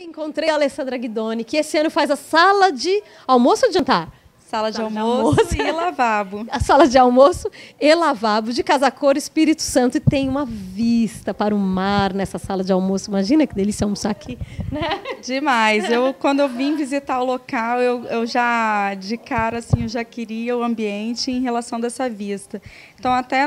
Encontrei a Alessandra Guidoni, que esse ano faz a sala de almoço ou de jantar? Sala de almoço, e lavabo. A sala de almoço e lavabo de Casa Cor Espírito Santo e tem uma vista para o mar nessa sala de almoço. Imagina que delícia almoçar aqui, né? Demais. Eu quando eu vim visitar o local, eu, eu já de cara assim, eu já queria o ambiente em relação dessa vista. Então até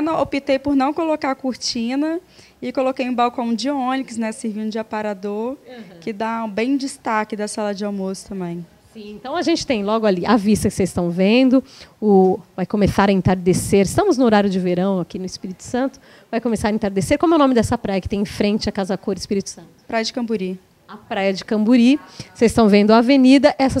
optei por não colocar a cortina e coloquei um balcão de ônix, né, servindo de aparador, uhum. que dá um bem destaque da sala de almoço também. Sim, então a gente tem logo ali a vista que vocês estão vendo, o, vai começar a entardecer. Estamos no horário de verão aqui no Espírito Santo, vai começar a entardecer. Como é o nome dessa praia que tem em frente à Casa Cor Espírito Santo? Praia de Camburi. A Praia de Camburi. Vocês estão vendo a avenida. Essa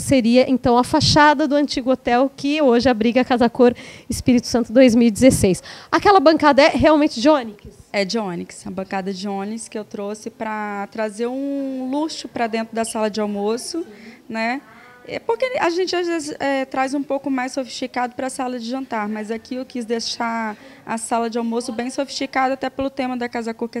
seria, então, a fachada do antigo hotel que hoje abriga a Casa Cor Espírito Santo 2016. Aquela bancada é realmente de ônix? É de ônix. A bancada de ônix que eu trouxe para trazer um luxo para dentro da sala de almoço, né? É porque a gente às vezes é, traz um pouco mais sofisticado para a sala de jantar, mas aqui eu quis deixar a sala de almoço bem sofisticada, até pelo tema da Casa Cor, que é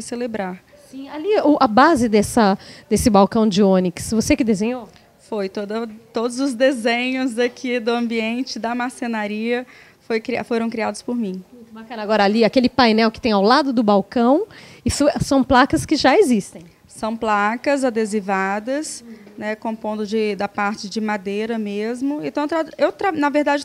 celebrar. Sim, ali a base dessa, desse balcão de ônix, você que desenhou? Foi, toda, todos os desenhos aqui do ambiente, da marcenaria, foi, foram criados por mim. Bacana. Agora ali, aquele painel que tem ao lado do balcão, isso são placas que já existem. São placas adesivadas, né, compondo de, da parte de madeira mesmo. Então, eu, na verdade,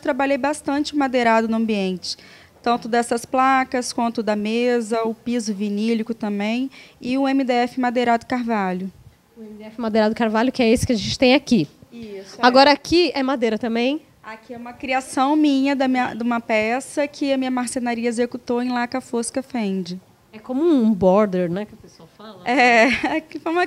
trabalhei bastante madeirado no ambiente, tanto dessas placas quanto da mesa, o piso vinílico também, e o MDF madeirado carvalho. O MDF madeirado carvalho, que é esse que a gente tem aqui. Isso. Agora, aqui é madeira também? Aqui é uma criação minha, da minha, de uma peça que a minha marcenaria executou em Laca Fosca Fende. É como um border, né, que a pessoa fala. É, é foi uma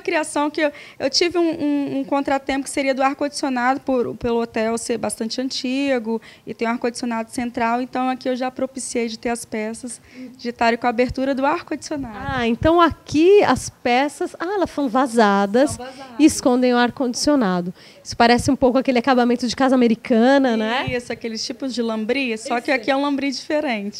criação que eu, eu tive um, um, um contratempo que seria do ar-condicionado, pelo hotel ser bastante antigo e ter um ar-condicionado central, então aqui eu já propiciei de ter as peças de estarem com a abertura do ar-condicionado. Ah, então aqui as peças, ah, elas são vazadas, são vazadas. e escondem o ar-condicionado. Isso parece um pouco aquele acabamento de casa americana, Isso, né? Isso, aqueles tipos de lambri, só Esse. que aqui é um lambri diferente.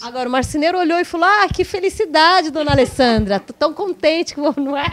Agora, o marceneiro olhou e falou: Ah, que felicidade, dona Alessandra. Tô tão contente que não é?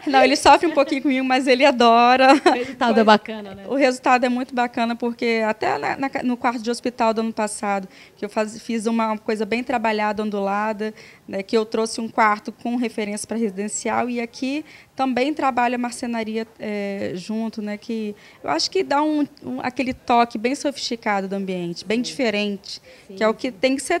Não, ele sofre um pouquinho comigo, mas ele adora. O resultado é bacana, né? O resultado é muito bacana, porque até na, na, no quarto de hospital do ano passado, que eu faz, fiz uma coisa bem trabalhada, ondulada, né, que eu trouxe um quarto com referência para residencial, e aqui também trabalha marcenaria é, junto, né, que eu acho que dá um, um, aquele toque bem sofisticado do ambiente, bem diferente, Sim. que é o que tem que ser,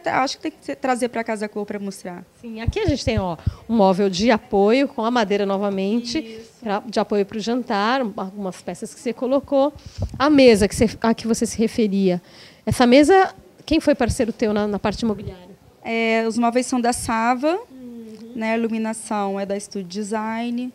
acho que tem que ser, trazer para a Casa Cor para mostrar. Sim, aqui a gente tem ó, um móvel de apoio com a madeira novamente, pra, de apoio para o jantar, algumas peças que você colocou, a mesa que você, a que você se referia. Essa mesa, quem foi parceiro teu na, na parte imobiliária? É, os móveis são da Sava, uhum. né, a iluminação é da Studio Design.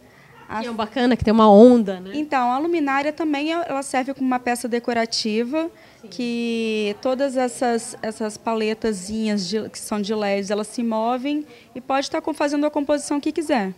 Que é um bacana, que tem uma onda, né? Então, a luminária também ela serve como uma peça decorativa, Sim. que todas essas, essas paletazinhas de, que são de LEDs, elas se movem e pode estar fazendo a composição que quiser.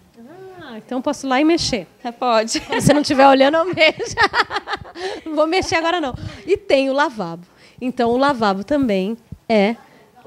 Ah, então posso ir lá e mexer. É, pode. Se você não estiver olhando, eu mexo. não vou mexer agora, não. E tem o lavabo. Então, o lavabo também é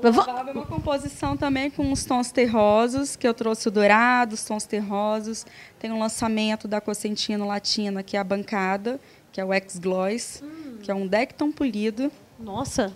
lavabo é uma composição também com os tons terrosos, que eu trouxe o dourado, os tons terrosos. Tem um lançamento da Cocentino Latina, que é a bancada, que é o X-Gloss, hum. que é um deck tão polido. Nossa,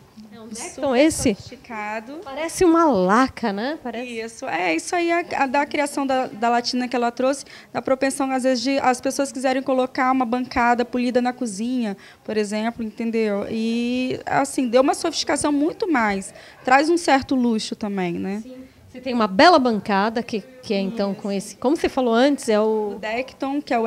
é um Decton esse? Sofisticado. Parece uma laca, né? Parece... Isso, é isso aí, a, a, da criação da, da latina que ela trouxe, da propensão, às vezes, de as pessoas quiserem colocar uma bancada polida na cozinha, por exemplo, entendeu? E, assim, deu uma sofisticação muito mais. Traz um certo luxo também, né? Sim. Você tem uma bela bancada, que, que é então com esse. Como você falou antes, é o. O Decton, que é o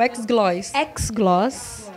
X-Gloss. X-Gloss.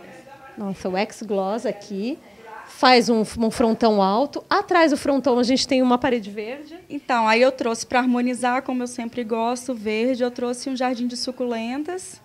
Nossa, o X-Gloss aqui faz um, um, frontão alto. Atrás do frontão a gente tem uma parede verde. Então, aí eu trouxe para harmonizar, como eu sempre gosto, verde, eu trouxe um jardim de suculentas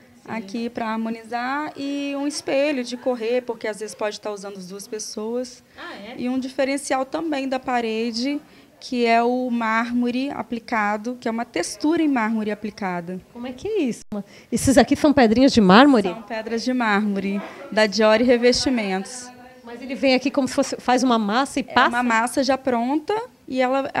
Sim. aqui para harmonizar e um espelho de correr, porque às vezes pode estar usando as duas pessoas. Ah, é? E um diferencial também da parede, que é o mármore aplicado, que é uma textura em mármore aplicada. Como é que é isso? Esses aqui são pedrinhas de mármore? São pedras de mármore, da Dior Revestimentos. Mas ele vem aqui como se fosse, faz uma massa e passa? É uma massa já pronta e ela é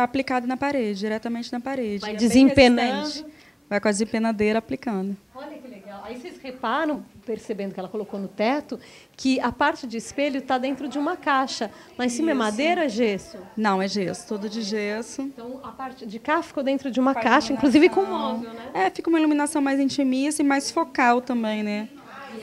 aplicada na parede, diretamente na parede. Vai é desempenando. Vai com a desempenadeira aplicando. Olha que legal. Aí vocês reparam, percebendo que ela colocou no teto, que a parte de espelho está dentro de uma caixa. Lá em cima é Isso. madeira ou gesso? Não, é gesso, todo de gesso. Então a parte de cá ficou dentro de uma caixa, inclusive com móvel, né? É, fica uma iluminação mais intimista e mais focal também, né?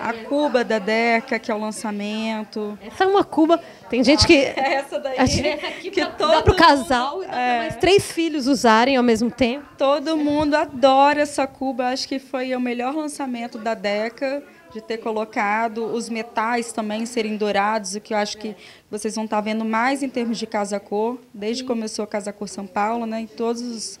A cuba da Deca, que é o lançamento. Essa é uma cuba. Tem gente que. Essa daí. Essa aqui que dá, todo dá para o casal e dá é. mais três filhos usarem ao mesmo tempo. Todo mundo adora essa cuba. Acho que foi o melhor lançamento da Deca de ter colocado os metais também serem dourados, o que eu acho que vocês vão estar vendo mais em termos de casa cor, desde que começou a Casa Cor São Paulo, né, em todos os,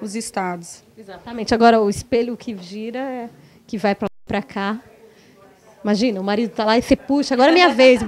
os estados. Exatamente. Agora o espelho que gira, é, que vai para cá. Imagina, o marido tá lá e você puxa, agora é minha vez.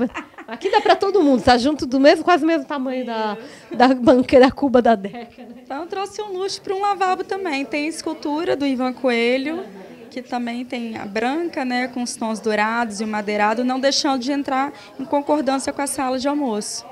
Aqui dá para todo mundo, tá junto do mesmo, quase o mesmo tamanho da, da banqueira, cuba da Deca. Né? Então eu trouxe um luxo para um lavabo também. Tem a escultura do Ivan Coelho, que também tem a branca, né, com os tons dourados e o madeirado, não deixando de entrar em concordância com a sala de almoço.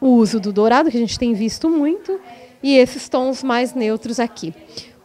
O uso do dourado, que a gente tem visto muito, e esses tons mais neutros aqui.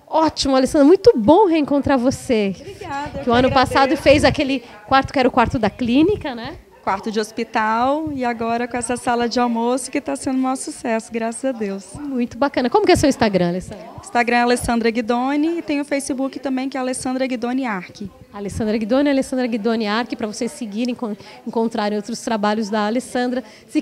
Ótimo, Alessandra, muito bom reencontrar você. Obrigada. Que o ano passado fez aquele quarto que era o quarto da clínica, né? Quarto de hospital e agora com essa sala de almoço que está sendo um maior sucesso, graças a Deus. Muito bacana. Como que é seu Instagram, Alessandra? Instagram é Alessandra Guidoni e tem o Facebook também que é Alessandra Guidoni Arque. Alessandra Guidoni, Alessandra Guidoni Arque, para vocês seguirem, con- encontrarem outros trabalhos da Alessandra. Se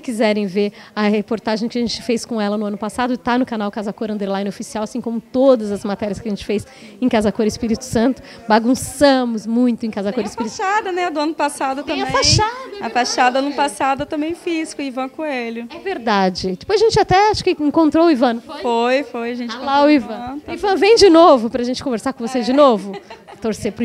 quiserem ver a reportagem que a gente fez com ela no ano passado, está no canal Casa Cor Underline Oficial, assim como todas as matérias que a gente fez em Casa Cor Espírito Santo. Bagunçamos muito em Casa Cor Tem a Espírito fachada, né, do ano passado Tem também. a fachada, é A fachada ano passado eu também fiz com o Ivan Coelho. É verdade. Depois a gente até acho que encontrou o Ivan. Foi? Foi, foi, a gente. Tá lá o Ivan. Ivan, vem de novo para a gente conversar com você de novo. Torcer para o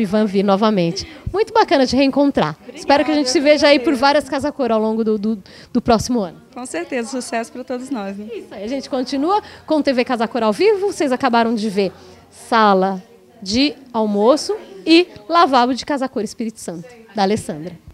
Ivan vir novamente. Muito bacana te reencontrar. Espero que a gente se veja aí por várias Casa Cor ao longo do, do, do próximo ano. Com certeza, sucesso para todos nós. Né? Isso aí, a gente continua com o TV Casa Cor ao vivo. Vocês acabaram de ver sala de almoço e lavabo de Casa Cor Espírito Santo, da Alessandra.